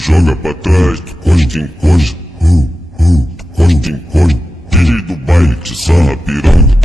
joga pra trás, tu costa em costa, tu costa em costa, DJ do baile te sarra piranha.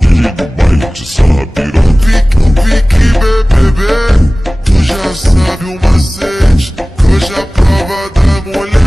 DJ do baile te sarra piranha. Pique, pique, bebê, tu já sabe o macete. Que hoje a prova da mulher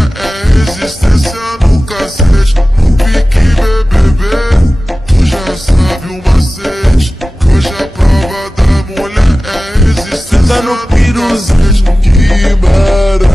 cacete. Que maravilha,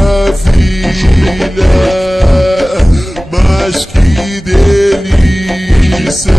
mas que delícia.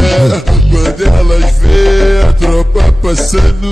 Quando elas vê a tropa passando,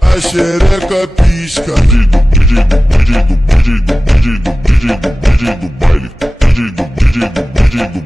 a xereca pisca. DJ do, DJ do, DJ do, DJ do, DJ do, DJ do, DJ do baile. DJ do, DJ do,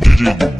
DJ do,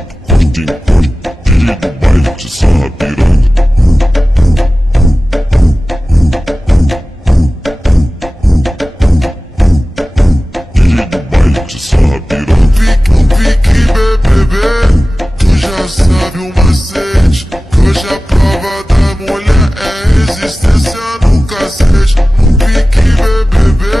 resistência no cacete. Pique, bebê,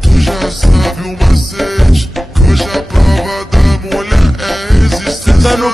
tu já sabe o macete. Que hoje a prova da mulher é resistência Tá no no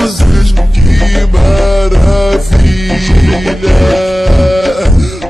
cacete. Que maravilha,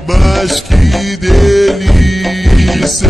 mas que delícia.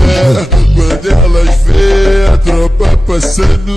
Quando elas vê a tropa passando,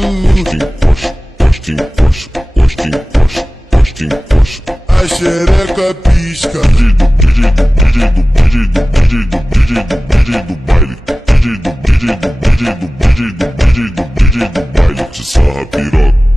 costa, costa em costa, costa em costa. A xereca pisca. DJ do, DJ do, DJ do, DJ do, DJ do, DJ do, DJ do baile. DJ do, DJ do, DJ do, DJ do, DJ do, DJ do baile. Te sarra piroca.